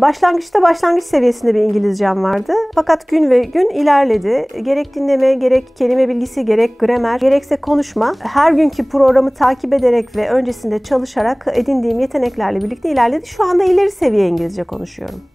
Başlangıçta başlangıç seviyesinde bir İngilizcem vardı. Fakat gün ve gün ilerledi. Gerek dinleme, gerek kelime bilgisi, gerek gramer, gerekse konuşma. Her günkü programı takip ederek ve öncesinde çalışarak edindiğim yeteneklerle birlikte ilerledi. Şu anda ileri seviye İngilizce konuşuyorum.